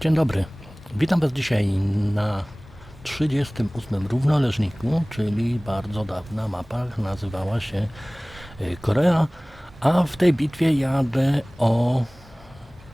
Dzień dobry. Witam Was dzisiaj na 38 równoleżniku, czyli bardzo dawna mapa nazywała się y, Korea, a w tej bitwie jadę o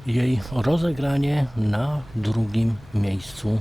jej rozegranie na drugim miejscu.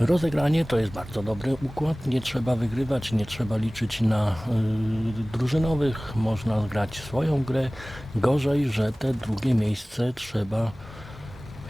Rozegranie to jest bardzo dobry układ, nie trzeba wygrywać, nie trzeba liczyć na y, drużynowych, można grać swoją grę. Gorzej, że te drugie miejsce trzeba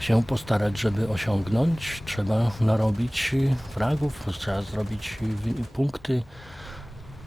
się postarać, żeby osiągnąć. Trzeba narobić fragów, trzeba zrobić punkty.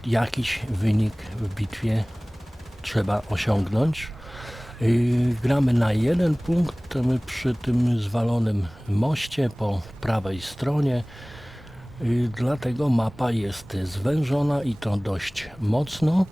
Jakiś wynik w bitwie trzeba osiągnąć. Gramy na jeden punkt przy tym zwalonym moście po prawej stronie. Dlatego mapa jest zwężona i to dość mocno.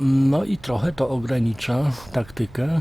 No i trochę to ogranicza taktykę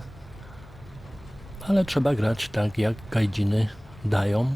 ale trzeba grać tak, jak kajdziny dają.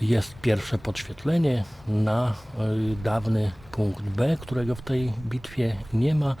Jest pierwsze podświetlenie na y, dawny punkt B, którego w tej bitwie nie ma.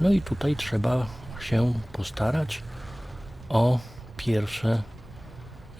No i tutaj trzeba się postarać o pierwsze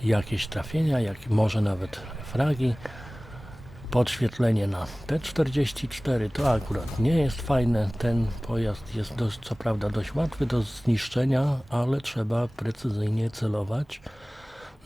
jakieś trafienia, jak może nawet fragi. Podświetlenie na T44 to akurat nie jest fajne. Ten pojazd jest dość, co prawda dość łatwy do zniszczenia, ale trzeba precyzyjnie celować.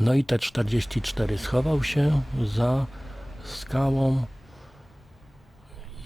No i T44 schował się za skałą.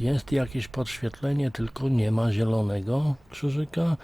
Jest jakieś podświetlenie, tylko nie ma zielonego krzyżyka.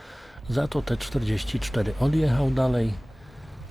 Za to T44 odjechał dalej.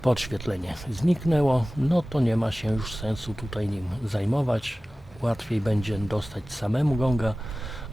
Podświetlenie zniknęło, no to nie ma się już sensu tutaj nim zajmować. Łatwiej będzie dostać samemu gonga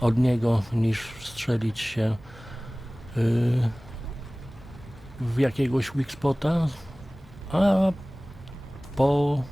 od niego niż strzelić się yy, w jakiegoś weak spota, a po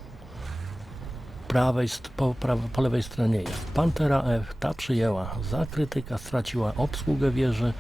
prawej, po, po lewej stronie jest Pantera F, ta przyjęła za krytyka, straciła obsługę wieży,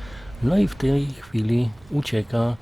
no i w tej chwili ucieka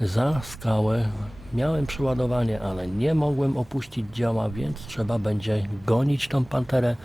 za skałę. Miałem przeładowanie, ale nie mogłem opuścić działa, więc trzeba będzie gonić tą panterę,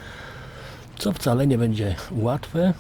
co wcale nie będzie łatwe.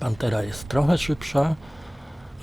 Pantera jest trochę szybsza,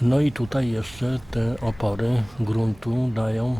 no i tutaj jeszcze te opory gruntu dają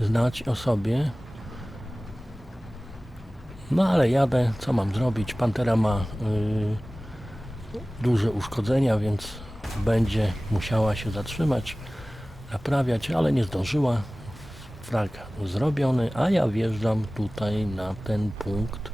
yy, znać o sobie. No ale jadę, co mam zrobić? Pantera ma yy, duże uszkodzenia, więc będzie musiała się zatrzymać, naprawiać, ale nie zdążyła. Frag zrobiony, a ja wjeżdżam tutaj na ten punkt,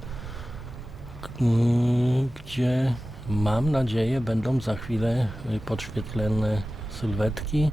mm, gdzie mam nadzieję będą za chwilę y, podświetlone sylwetki.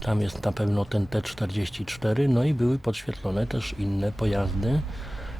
Tam jest na pewno ten T44, no i były podświetlone też inne pojazdy.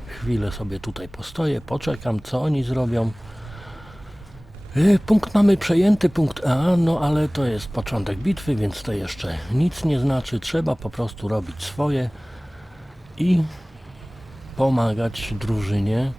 Chwilę sobie tutaj postoję, poczekam co oni zrobią. Y, Punkt mamy przejęty, punkt A, no ale to jest początek bitwy, więc to jeszcze nic nie znaczy. Trzeba po prostu robić swoje i pomagać drużynie.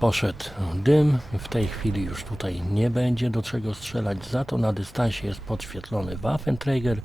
Poszedł dym, w tej chwili już tutaj nie będzie do czego strzelać, za to na dystansie jest podświetlony Waffenträger.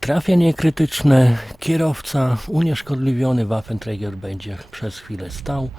Trafienie krytyczne, kierowca unieszkodliwiony, Waffenträger będzie przez chwilę stał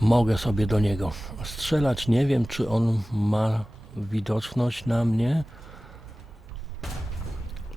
mogę sobie do niego strzelać. Nie wiem, czy on ma widoczność na mnie.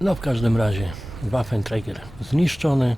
No w każdym razie Waffenträger zniszczony.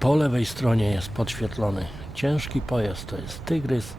Po lewej stronie jest podświetlony ciężki pojazd, to jest Tygrys.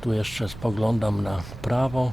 Tu jeszcze spoglądam na prawo,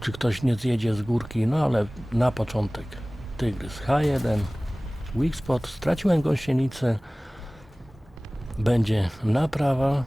czy ktoś nie zjedzie z górki, no ale na początek Tygrys H1, weak spot, straciłem gąsienicę, będzie naprawa.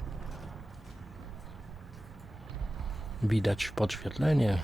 Widać podświetlenie.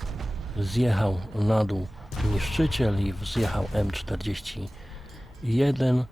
Zjechał na dół niszczyciel i zjechał M41.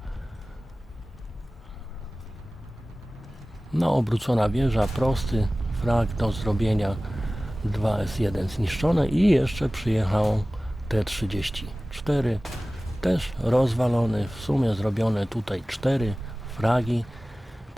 No, obrócona wieża, prosty frag do zrobienia 2S1 zniszczone i jeszcze przyjechał T34 też rozwalony, w sumie zrobione tutaj 4 fragi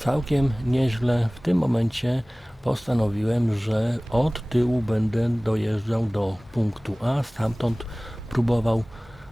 całkiem nieźle. W tym momencie postanowiłem, że od tyłu będę dojeżdżał do punktu A, stamtąd próbował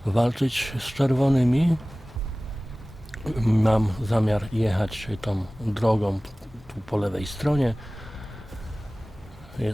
walczyć z czerwonymi. Mam zamiar jechać tą drogą tu po lewej stronie.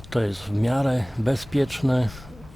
To jest w miarę bezpieczny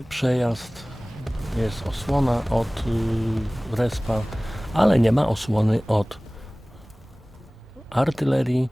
przejazd. jest osłona od y, respa, ale nie ma osłony od artylerii.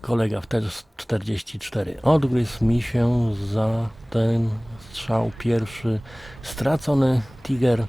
Kolega w też 44 odgryzł mi się za ten strzał pierwszy. Stracony Tiger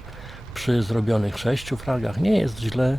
przy zrobionych sześciu fragach. Nie jest źle.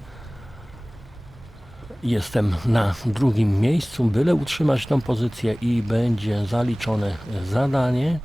Jestem na drugim miejscu, byle utrzymać tą pozycję i będzie zaliczone zadanie.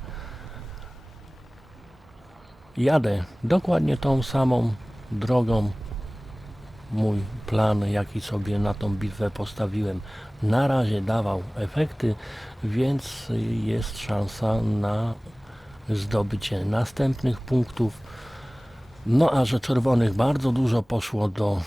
Jadę dokładnie tą samą drogą. Mój plan, jaki sobie na tą bitwę postawiłem, na razie dawał efekty, więc jest szansa na zdobycie następnych punktów. No a że czerwonych bardzo dużo poszło do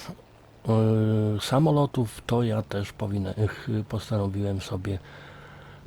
yy, samolotów, to ja też powinien, postanowiłem sobie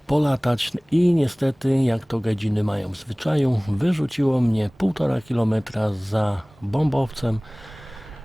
polatać i niestety, jak to gadziny mają w zwyczaju, wyrzuciło mnie półtora kilometra za bombowcem.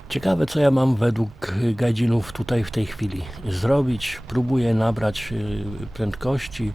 Ciekawe, co ja mam według gadzinów tutaj w tej chwili zrobić. Próbuję nabrać yy, prędkości.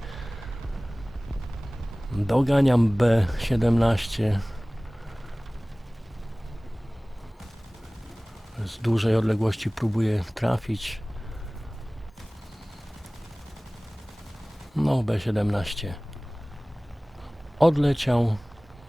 Doganiam B17 z dużej odległości próbuję trafić. No, B17 odleciał,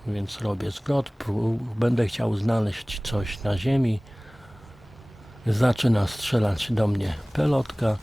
więc robię zwrot. Będę chciał znaleźć coś na ziemi. Zaczyna strzelać do mnie pelotka.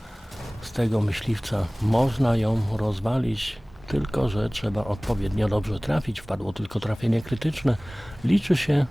Z tego myśliwca można ją rozwalić, tylko że trzeba odpowiednio dobrze trafić. Wpadło tylko trafienie krytyczne. Liczy się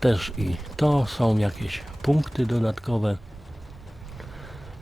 też i to są jakieś punkty dodatkowe.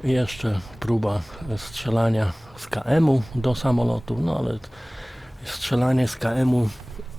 Jeszcze próba strzelania z KM-u do samolotu, no ale strzelanie z KM-u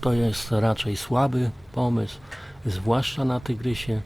to jest raczej słaby pomysł, zwłaszcza na Tygrysie.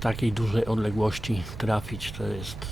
Takiej dużej odległości trafić to jest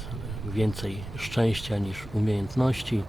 więcej szczęścia niż umiejętności.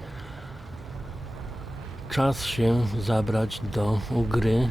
Czas się zabrać do gry.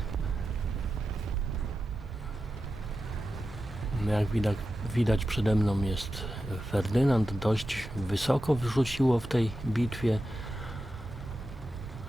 Jak widać, widać przede mną jest Ferdynand. Dość wysoko wrzuciło w tej bitwie.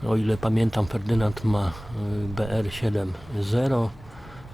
O ile pamiętam, Ferdynand ma y, BR7.0,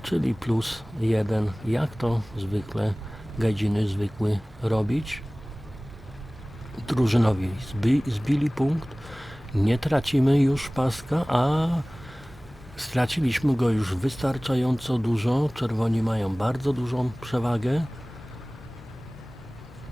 czyli plus 1, jak to zwykle gadziny zwykły robić. Drużynowi zbi, zbili punkt nie tracimy już paska, a straciliśmy go już wystarczająco dużo. Czerwoni mają bardzo dużą przewagę.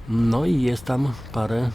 No i jest tam parę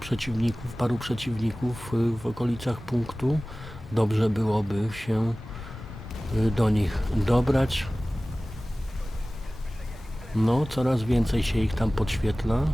przeciwników, paru przeciwników w okolicach punktu. Dobrze byłoby się do nich dobrać. No, coraz więcej się ich tam podświetla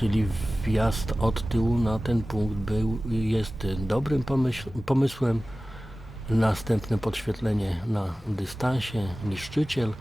czyli wjazd od tyłu na ten punkt był, jest dobrym pomysłem. Następne podświetlenie na dystansie, niszczyciel.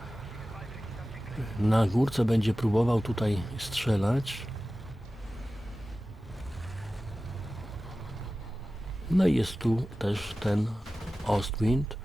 Na górce będzie próbował tutaj strzelać. No i jest tu też ten Ostwind.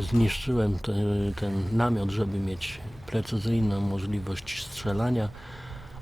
Zniszczyłem te, ten namiot, żeby mieć precyzyjną możliwość strzelania.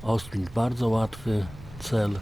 Ostwind bardzo łatwy cel.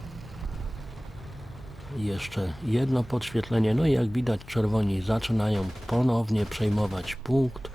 Jeszcze jedno podświetlenie. No i jak widać czerwoni zaczynają ponownie przejmować punkt.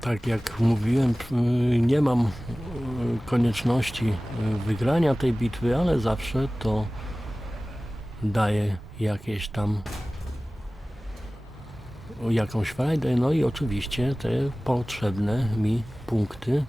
Tak jak mówiłem, nie mam konieczności wygrania tej bitwy, ale zawsze to daje jakieś tam jakąś frajdę, no i oczywiście te potrzebne mi punkty,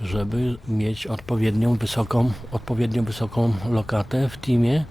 żeby mieć odpowiednią wysoką, odpowiednio wysoką lokatę w teamie.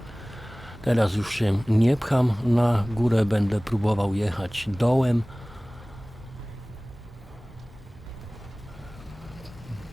Teraz już się nie pcham na górę, będę próbował jechać dołem.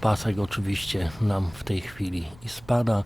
Pasek oczywiście nam w tej chwili spada.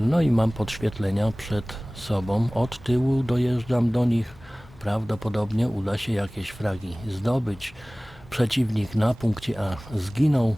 No i mam podświetlenia przed sobą. Od tyłu dojeżdżam do nich. Prawdopodobnie uda się jakieś fragi zdobyć. Przeciwnik na punkcie A zginął.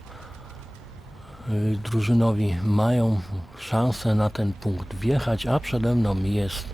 Y, Drużynowi mają szansę na ten punkt wjechać, a przede mną jest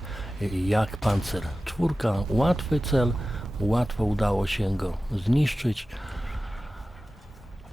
jak pancer czwórka. Łatwy cel, łatwo udało się go zniszczyć.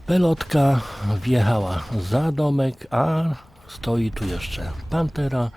Pelotka wjechała za domek, a stoi tu jeszcze Pantera.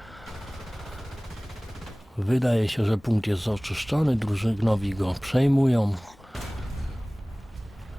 Wydaje się, że punkt jest oczyszczony, drużynowi go przejmują.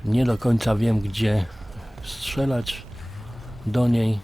Nie do końca wiem, gdzie strzelać do niej,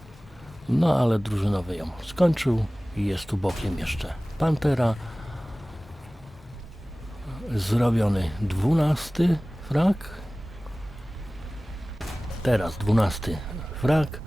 no ale drużynowy ją skończył i jest tu bokiem jeszcze Pantera. Zrobiony dwunasty frak. Teraz dwunasty frak.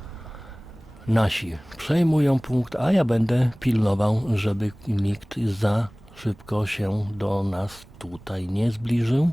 Nasi przejmują punkt, a ja będę pilnował, żeby nikt za szybko się do nas tutaj nie zbliżył.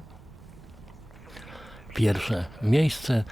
Pierwsze miejsce.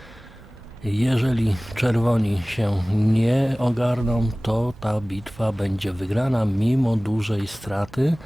Jeżeli czerwoni się nie ogarną, to ta bitwa będzie wygrana mimo dużej straty.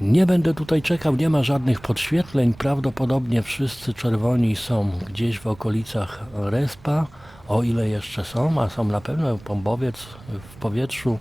Nie będę tutaj czekał, nie ma żadnych podświetleń. Prawdopodobnie wszyscy czerwoni są gdzieś w okolicach respa, o ile jeszcze są, a są na pewno bombowiec w powietrzu.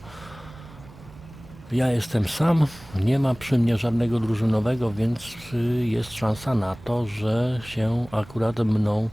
Ja jestem sam, nie ma przy mnie żadnego drużynowego, więc y, jest szansa na to, że się akurat mną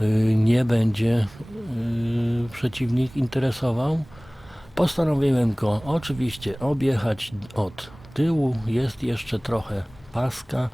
y, nie będzie y, przeciwnik interesował. Postanowiłem go oczywiście objechać od tyłu. Jest jeszcze trochę paska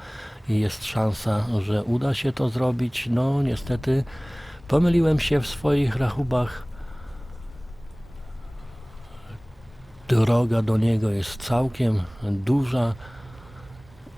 i jest szansa, że uda się to zrobić. No niestety pomyliłem się w swoich rachubach. Droga do niego jest całkiem duża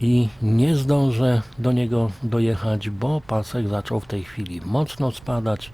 i nie zdążę do niego dojechać, bo pasek zaczął w tej chwili mocno spadać.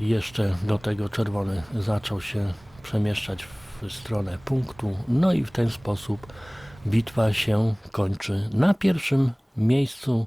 Jeszcze do tego czerwony zaczął się przemieszczać w stronę punktu. No i w ten sposób bitwa się kończy na pierwszym miejscu,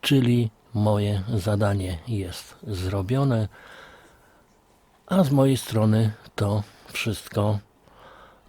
czyli moje zadanie jest zrobione. A z mojej strony to wszystko.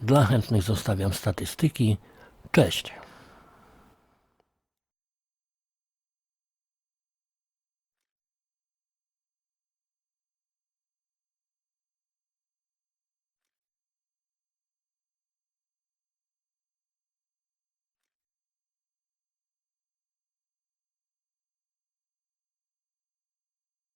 Dla chętnych zostawiam statystyki. Cześć.